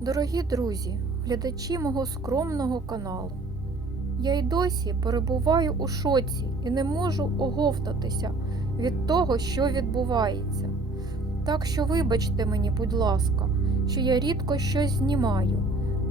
Дорогі друзі, глядачі мого скромного каналу. Я й досі перебуваю у шоці і не можу оговтатися від того, що відбувається. Так що вибачте мені, будь ласка, що я рідко щось знімаю.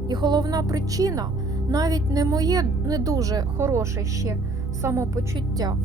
І головна причина навіть не моє не дуже хороше ще самопочуття,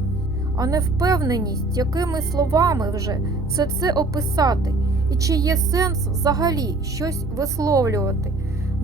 а невпевненість, якими словами вже все це описати, і чи є сенс взагалі щось висловлювати,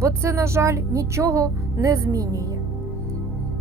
бо це, на жаль, нічого не змінює.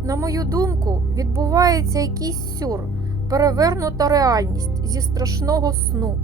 На мою думку, відбувається якийсь сюр, перевернута реальність зі страшного сну,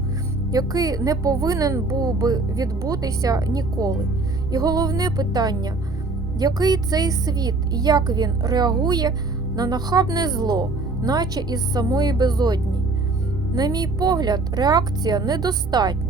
який не повинен був би відбутися ніколи. І головне питання, який цей світ і як він реагує на нахабне зло, наче із самої безодні. На мій погляд, реакція недостатня,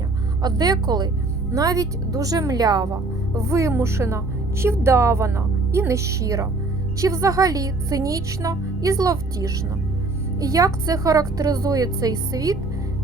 а деколи навіть дуже млява, вимушена чи вдавана і нещира, чи взагалі цинічна і зловтішна. І як це характеризує цей світ,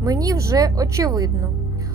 мені вже очевидно.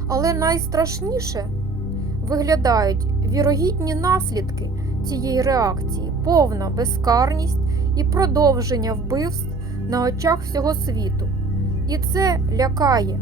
Але найстрашніше виглядають вірогідні наслідки цієї реакції, повна безкарність і продовження вбивств на очах всього світу. І це лякає.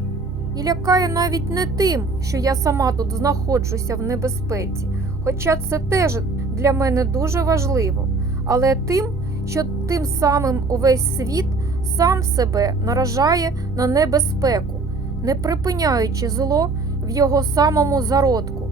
І лякає навіть не тим, що я сама тут знаходжуся в небезпеці, хоча це теж для мене дуже важливо, але тим, що тим самим увесь світ сам себе наражає на небезпеку, не припиняючи зло в його самому зародку,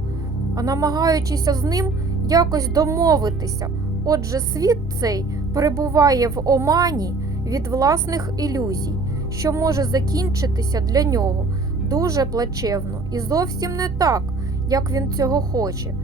а намагаючися з ним якось домовитися. Отже, світ цей перебуває в омані від власних ілюзій, що може закінчитися для нього дуже плачевно і зовсім не так, як він цього хоче.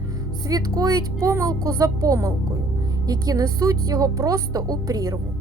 Свідкують помилку за помилкою, які несуть його просто у прірву.